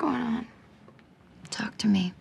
going on? Talk to me.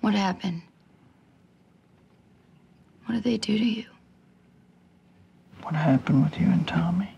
What happened? What did they do to you? What happened with you and Tommy?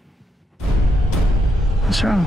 What's wrong?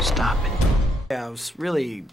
Stop it. Yeah, it was really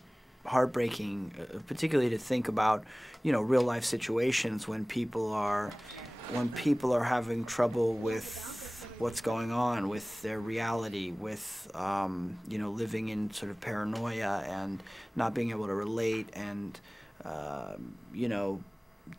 heartbreaking, uh, particularly to think about, you know, real life situations when people are, when people are having trouble with what's going on with their reality, with um, you know, living in sort of paranoia and not being able to relate, and uh, you know,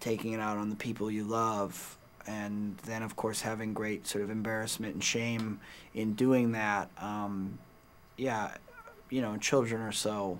taking it out on the people you love. And then of course having great sort of embarrassment and shame in doing that. Um, yeah you know children are so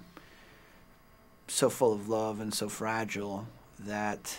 so full of love and so fragile that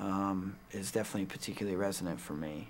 um, is definitely particularly resonant for me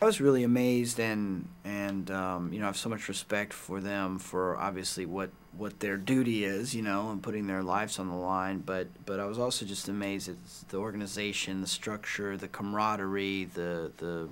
I was really amazed and and um, you know I have so much respect for them for obviously what what their duty is you know and putting their lives on the line but but I was also just amazed at the organization the structure the camaraderie the the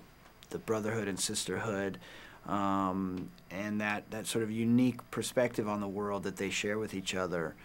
the brotherhood and sisterhood um, and that that sort of unique perspective on the world that they share with each other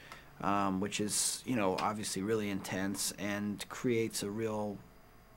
um, which is you know obviously really intense and creates a real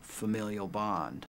familial bond